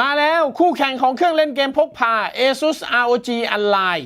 มาแล้วคู่แข่งของเครื่องเล่นเกมพกพา ASUS ROG Ally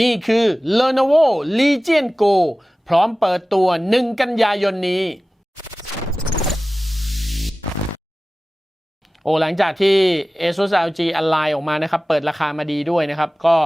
นี่คือ Lenovo Legion Go พร้อมเปิดตัว 1 กันยายนนี้ โอ้หลังจากที่ ASUS ROG Ally ออกมานะครับ เปิดราคามาดีด้วยนะครับ ก็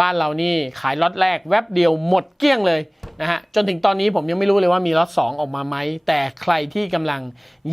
บ้านเรานี่ขายล็อตแรกแวบเดียวหมดเกลี้ยงเลยนะฮะจนถึงตอนนี้ผมยังไม่รู้เลยว่ามีล็อต2ออกมาไหม แต่ใครที่กำลัง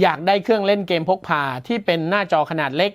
อยากได้เครื่องเล่นเกมพกพาที่เป็นหน้าจอขนาดเล็ก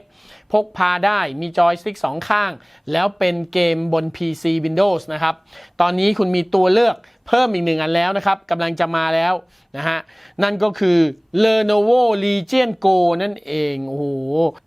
พกพาได้มีจอยสติ๊กสองข้าง แล้วเป็นเกมบน PC Windows นะครับ ตอนนี้คุณมีตัวเลือกเพิ่มอีกหนึ่งอันแล้วนะครับกำลังจะมาแล้วนะฮะ นั่นก็คือ Lenovo Legion Go นั่นเอง โอ้โห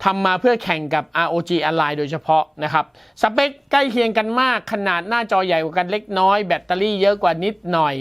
ทำมาเพื่อแข่งกับ ROG Ally โดยเฉพาะนะครับ สเปคใกล้เคียงกันมาก ขนาดหน้าจอใหญ่กว่ากันเล็กน้อย แบตเตอรี่เยอะกว่านิดหน่อย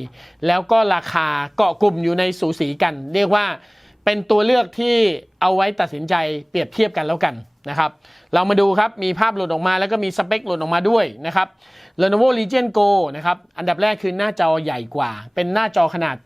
แล้วก็ราคาเกาะกลุ่มอยู่ในสูสีกัน เรียกว่าเป็นตัวเลือกที่เอาไว้ตัดสินใจเปรียบเทียบกันแล้วกัน นะครับเรามาดูครับมีภาพหลุดออกมาแล้วก็มีสเปคหลุดออกมาด้วยนะครับ Lenovo Legion Go นะครับอันดับแรกคือหน้าจอใหญ่กว่า เป็นหน้าจอขนาด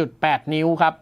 8.8 นิ้วครับ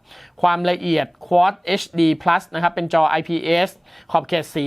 ความละเอียด Quad HD Plus นะครับเป็นจอ IPS ขอบเขตสี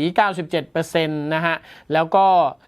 97%นะฮะแล้วก็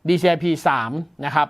DCI-P 3 นะครับ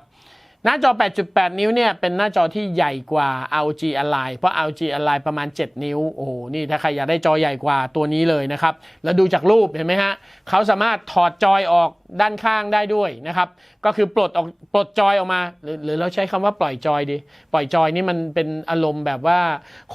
หน้าจอ 8.8 นิ้วเนี่ยเป็นหน้าจอที่ใหญ่กว่า ROG Ally เพราะ ROG Ally ประมาณ 7 นิ้ว โอ้โห นี่ถ้าใครอยากได้จอใหญ่กว่าตัวนี้เลยนะครับ แล้วดูจากรูปเห็นไหมฮะเขาสามารถถอดจอยออกด้านข้างได้ด้วยนะครับ ก็คือปลดออกปลดจอยออกมา หรือหรือเราใช้คำว่าปล่อยจอยดี ปล่อยจอยนี่มันเป็นอารมณ์แบบว่า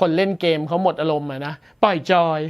คนเล่นเกมเขาหมดอารมณ์อะนะ ปล่อยจอย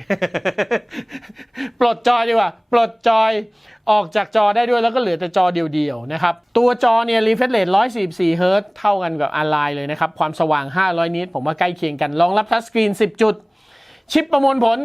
ปลดจอยดีกว่า ปลดจอย ออกจากจอได้ด้วยแล้วก็เหลือแต่จอเดียวๆนะครับ ตัวจอเนี่ยรีเฟรชเรท144เฮิร์ตเท่ากันกับอ l ไลน์เลยนะครับ ความสว่าง 500 นิตผมว่าใกล้เคียงกันรองรับทัชสกรีน 10 จุด ชิปประมวลผล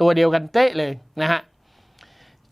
ตัวเดียวกันเป๊ะเลยนะฮะ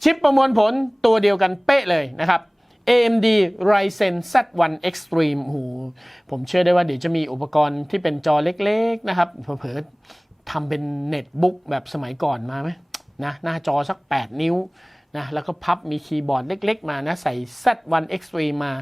ชิปประมวลผลตัวเดียวกันเป๊ะเลยนะครับ AMD Ryzen Z1 Extreme โอ้โหผมเชื่อได้ว่าเดี๋ยวจะมีอุปกรณ์ที่เป็นจอเล็กๆนะครับเผลอๆทำเป็นเน็ตบุ๊กแบบสมัยก่อนมาไหมนะหน้าจอสัก 8 นิ้ว นะแล้วก็พับมีคีย์บอร์ดเล็กๆมานะใส่ Z1 Extreme มา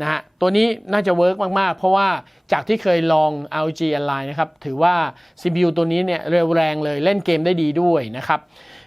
นะฮะตัวนี้น่าจะเวิร์กมาก ๆ เพราะว่าจากที่เคยลอง LG Align นะครับ ถือว่า CPU ตัวนี้เนี่ยเร็วแรงเลยเล่นเกมได้ดีด้วยนะครับ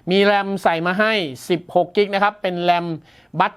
มีแรมใส่มาให้ 16กิกนะครับ เป็นแรมบัต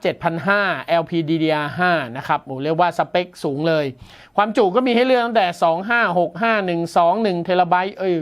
7,500 LPDDR5 นะครับโอ้เรียกว่าสเปคสูงเลย ความจุก็มีให้เลือกตั้งแต่ 2565121 เทราไบต์เอ้ย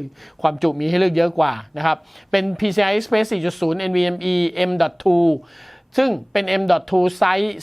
ความจุมีให้เลือกเยอะกว่านะครับ เป็น PCI Express 4.0 NVMe M.2 ซึ่งเป็น M.2 ไซส์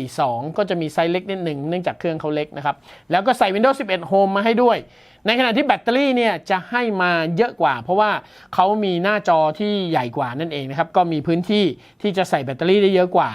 2242 ก็จะมีไซส์เล็กนิดหนึ่งเนื่องจากเครื่องเขาเล็กนะครับ แล้วก็ใส่ Windows 11 Home มาให้ด้วยในขณะที่แบตเตอรี่เนี่ยจะให้มาเยอะกว่า เพราะว่าเขามีหน้าจอที่ใหญ่กว่านั่นเองนะครับ ก็มีพื้นที่ที่จะใส่แบตเตอรี่ได้เยอะกว่า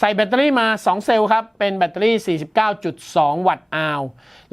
ใส่แบตเตอรี่มา 2 เซลล์ครับ เป็นแบตเตอรี่ 49.2 วัตต์อาว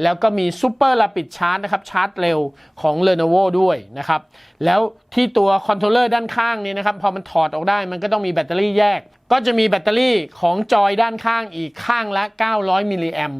แล้วก็มี Super Rapid Charge นะครับ ชาร์จเร็วของ Lenovo ด้วยนะครับ แล้วที่ตัวคอนโทรลเลอร์ด้านข้างนี้นะครับ พอมันถอดออกได้มันก็ต้องมีแบตเตอรี่แยก ก็จะมีแบตเตอรี่ของจอยด้านข้างอีกข้างละ 900 มิลลิแอม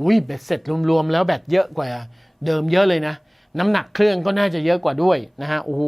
อุ้ยแบตเสร็จรวมๆแล้วแบตเยอะกว่า เดิมเยอะเลยนะ น้ำหนักเครื่องก็น่าจะเยอะกว่าด้วยนะฮะโอ้โห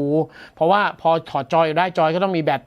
เพราะว่าพอถอดจอยได้จอยก็ต้องมีแบต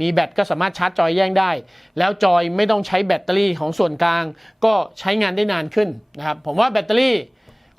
มีแบตก็สามารถชาร์จจอยแย่งได้ แล้วจอยไม่ต้องใช้แบตเตอรี่ของส่วนกลาง ก็ใช้งานได้นานขึ้นนะครับผมว่าแบตเตอรี่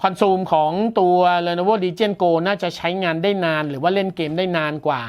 คอนซูมของตัว Lenovo Legion Go น่าจะใช้งานได้นาน หรือว่าเล่นเกมได้นานกว่า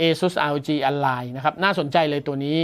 ASUS ROG Ally นะครับน่าสนใจเลยตัวนี้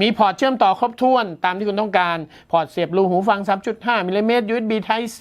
มีพอร์ตเชื่อมต่อครบถ้วนตามที่คุณต้องการ พอร์ตเสียบรูหูฟัง 3.5มิลลิเมตร USB Type C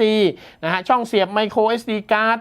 นะฮะช่องเสียบ Micro SD card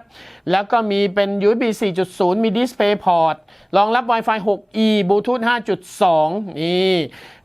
แล้วก็มีเป็น USB 4.0 มี Display Port รองรับ Wi-Fi 6E Bluetooth 5.2 นี่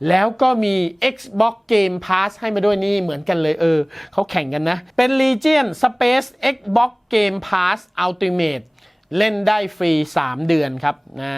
แล้วก็มี Xbox Game Pass ให้มาด้วยนี่เหมือนกันเลยเออเขาแข่งกันนะ เป็น Legion Space Xbox Game Pass Ultimate เล่นได้ฟรี 3 เดือนครับนะ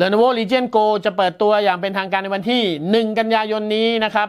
Lenovo Legion Go จะเปิดตัวอย่างเป็นทางการในวันที่ 1 กันยายนนี้นะครับ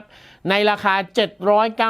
ในราคา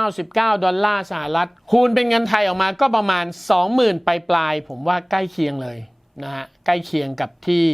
799 ดอลลาร์สหรัฐ คูณเป็นเงินไทยออกมาก็ประมาณ 20,000 ปลายปลาย ผมว่าใกล้เคียงเลยนะฮะ ใกล้เคียงกับที่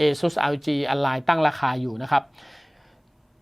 ASUS ROG Ally ตั้งราคาอยู่นะครับ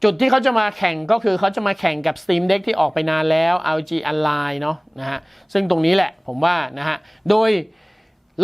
จุดที่เขาจะมาแข่งก็คือเขาจะมาแข่งกับ Steam Deck ที่ออกไปนานแล้ว LG Ally เนาะนะฮะ ซึ่งตรงนี้แหละผมว่านะฮะ โดย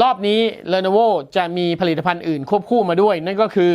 รอบนี้ Lenovo จะมีผลิตภัณฑ์อื่นควบคู่มาด้วย นั่นก็คือ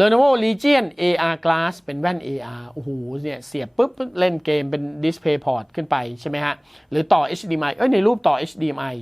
Lenovo Legion AR Glass เป็นแว่น AR โอ้โหเนี่ยเสียบปุ๊บเล่นเกมเป็น Display Port ขึ้นไปใช่ไหมฮะ หรือต่อ HDMI เอ้ยในรูปต่อ HDMI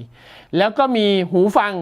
แล้วก็มีหูฟัง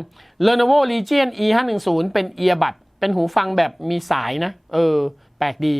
Lenovo Legion E510 เป็น Earbud เป็นหูฟังแบบมีสายนะ เออ แปลกดี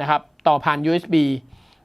นะครับ ต่อผ่าน USB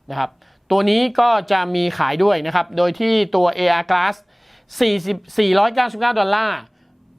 นะครับ ตัวนี้ก็จะมีขายด้วยนะครับ โดยที่ตัว AR Glass 40 499 ดอลลาร์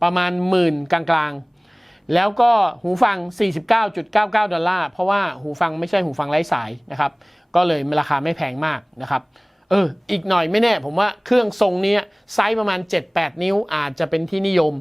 ประมาณหมื่นกลางๆ แล้วก็หูฟัง 49.99 ดอลลาร์ เพราะว่าหูฟังไม่ใช่หูฟังไร้สายนะครับ ก็เลยราคาไม่แพงมากนะครับ เออ อีกหน่อยไม่แน่ ผมว่าเครื่องทรงนี้ไซส์ประมาณ 7-8 นิ้วอาจจะเป็นที่นิยม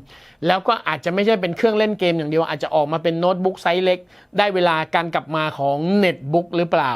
แล้วก็อาจจะไม่ใช่เป็นเครื่องเล่นเกมอย่างเดียว อาจจะออกมาเป็นโน้ตบุ๊กไซส์เล็ก ได้เวลาการกลับมาของเน็ตบุ๊กหรือเปล่า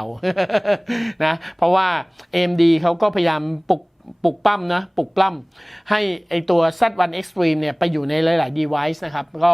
นะ เพราะว่า AMD เขาก็พยายามปลุก ปลุกปั้มนะปลุกปล้ำให้ไอตัว Z1 Extreme เนี่ยไปอยู่ในหลาย ๆ device นะครับ ก็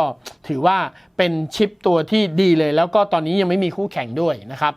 ถือว่าเป็นชิปตัวที่ดีเลย แล้วก็ตอนนี้ยังไม่มีคู่แข่งด้วยนะครับ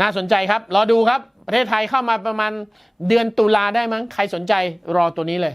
น่าสนใจครับ รอดูครับ ประเทศไทยเข้ามาประมาณเดือนตุลาได้มั้ง ใครสนใจรอตัวนี้เลย